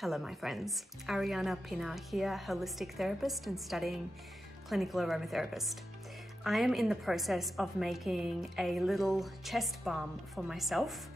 Hello, my friends. Arianna Pienaar here, holistic therapist and studying clinical aromatherapist. I am in the process of making a little chest balm for myself.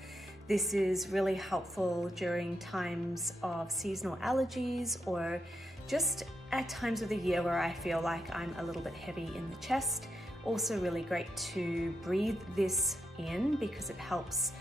This is really helpful during times of seasonal allergies or just at times of the year where I feel like I'm a little bit heavy in the chest. Also really great to breathe this in because it helps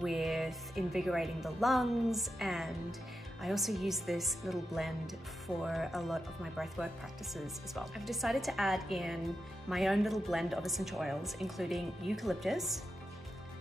with invigorating the lungs and I also use this little blend for a lot of my breathwork practices as well. I've decided to add in my own little blend of essential oils, including eucalyptus,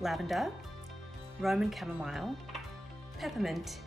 lavender, Roman chamomile, peppermint,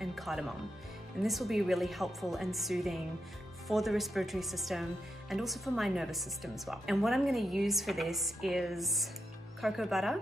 and cardamom. And this will be really helpful and soothing for the respiratory system and also for my nervous system as well. And what I'm gonna use for this is cocoa butter,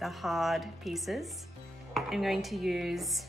the hard pieces. I'm going to use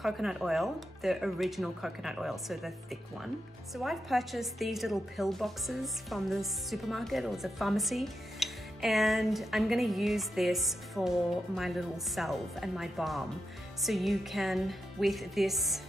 coconut oil, the original coconut oil, so the thick one. So I've purchased these little pill boxes from the supermarket or the pharmacy and I'm gonna use this for my little salve and my balm. So you can, with this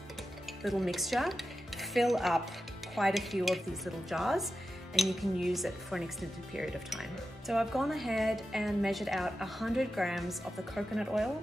little mixture, fill up quite a few of these little jars and you can use it for an extended period of time. So I've gone ahead and measured out 100 grams of the coconut oil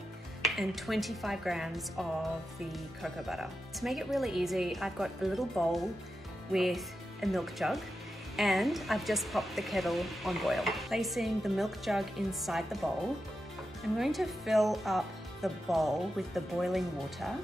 and 25 grams of the cocoa butter. To make it really easy, I've got a little bowl with a milk jug and I've just popped the kettle on boil. Placing the milk jug inside the bowl, I'm going to fill up the bowl with the boiling water,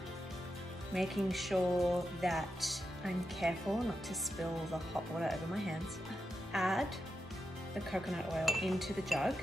making sure that I'm careful not to spill the hot water over my hands. Add the coconut oil into the jug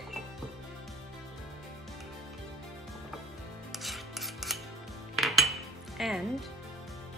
and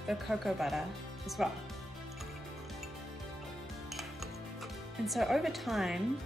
the cocoa butter as well. And so over time,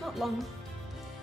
not long,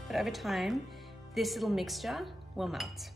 but over time, this little mixture will melt.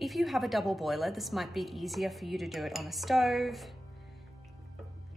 If you have a double boiler, this might be easier for you to do it on a stove,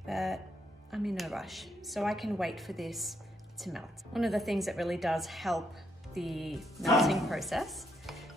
but I'm in no rush, so I can wait for this to melt. One of the things that really does help the melting process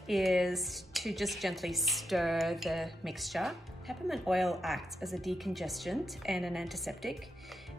is to just gently stir the mixture. Peppermint oil acts as a decongestant and an antiseptic.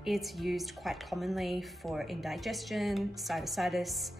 It's used quite commonly for indigestion, sinusitis,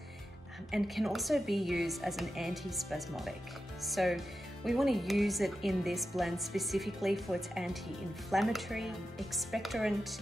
um, and can also be used as an antispasmodic. So we want to use it in this blend specifically for its anti-inflammatory, expectorant,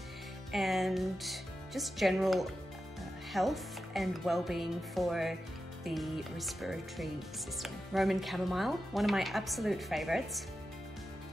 and just general uh, health and well-being for the respiratory system. Roman chamomile, one of my absolute favorites.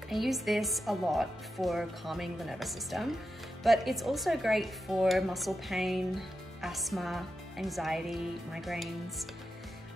I use this a lot for calming the nervous system, but it's also great for muscle pain, asthma, anxiety, migraines,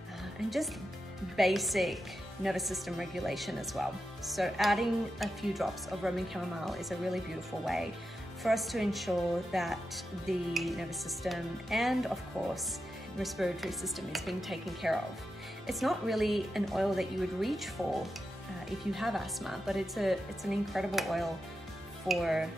uh, and just basic nervous system regulation as well. So adding a few drops of Roman chamomile is a really beautiful way for us to ensure that the nervous system and of course respiratory system is being taken care of. It's not really an oil that you would reach for uh, if you have asthma, but it's, a, it's an incredible oil for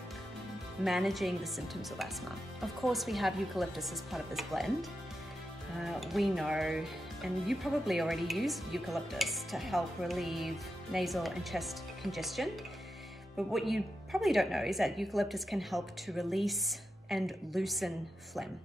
managing the symptoms of asthma. Of course, we have eucalyptus as part of this blend. Uh, we know, and you probably already use eucalyptus to help relieve nasal and chest congestion. But what you probably don't know is that eucalyptus can help to release and loosen phlegm.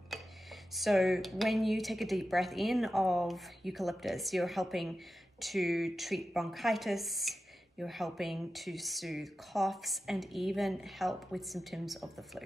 So when you take a deep breath in of eucalyptus, you're helping to treat bronchitis, you're helping to soothe coughs and even help with symptoms of the flu.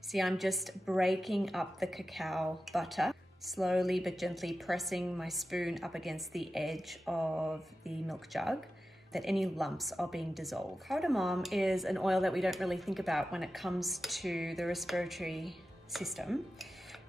See, I'm just breaking up the cacao butter, slowly but gently pressing my spoon up against the edge of the milk jug that any lumps are being dissolved. Cardamom is an oil that we don't really think about when it comes to the respiratory system,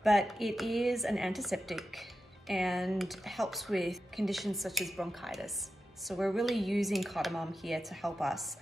but it is an antiseptic and helps with conditions such as bronchitis. So we're really using cardamom here to help us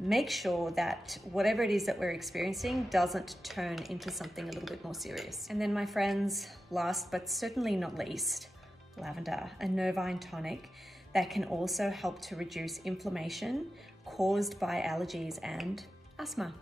make sure that whatever it is that we're experiencing doesn't turn into something a little bit more serious. And then my friends, last but certainly not least, lavender, a nervine tonic that can also help to reduce inflammation caused by allergies and asthma.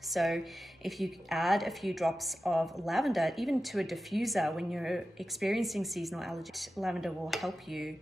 So if you add a few drops of lavender, even to a diffuser when you're experiencing seasonal allergies, lavender will help you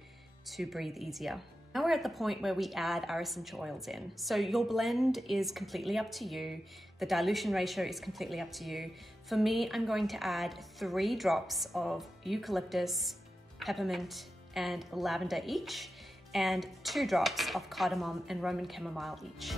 to breathe easier. Now we're at the point where we add our essential oils in. So your blend is completely up to you. The dilution ratio is completely up to you. For me, I'm going to add three drops of eucalyptus, peppermint, and lavender each, and two drops of cardamom and Roman chamomile each.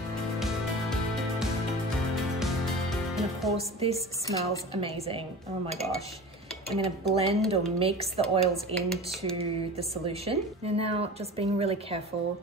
And of course, this smells amazing. Oh my gosh. I'm gonna blend or mix the oils into the solution. And now just being really careful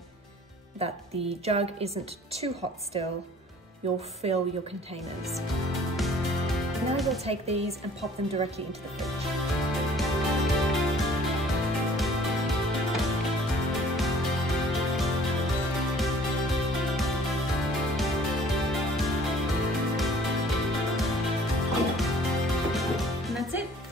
that the jug isn't too hot still. You'll fill your containers. Now we'll take these and pop them directly into the fridge.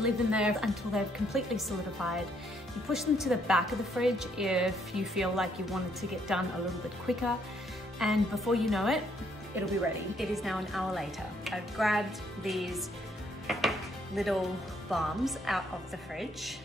Leave them there until they've completely solidified. You push them to the back of the fridge if you feel like you wanted to get done a little bit quicker. And before you know it, it'll be ready. It is now an hour later. I've grabbed these little balms out of the fridge.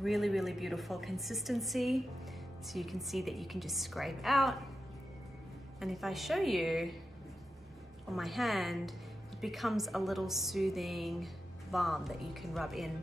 Really, really beautiful consistency. So you can see that you can just scrape out. And if I show you on my hand, becomes a little soothing balm that you can rub in.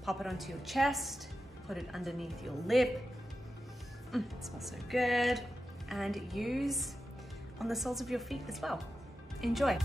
Pop it onto your chest, put it underneath your lip. Mm, smells so good. And use on the soles of your feet as well. Enjoy.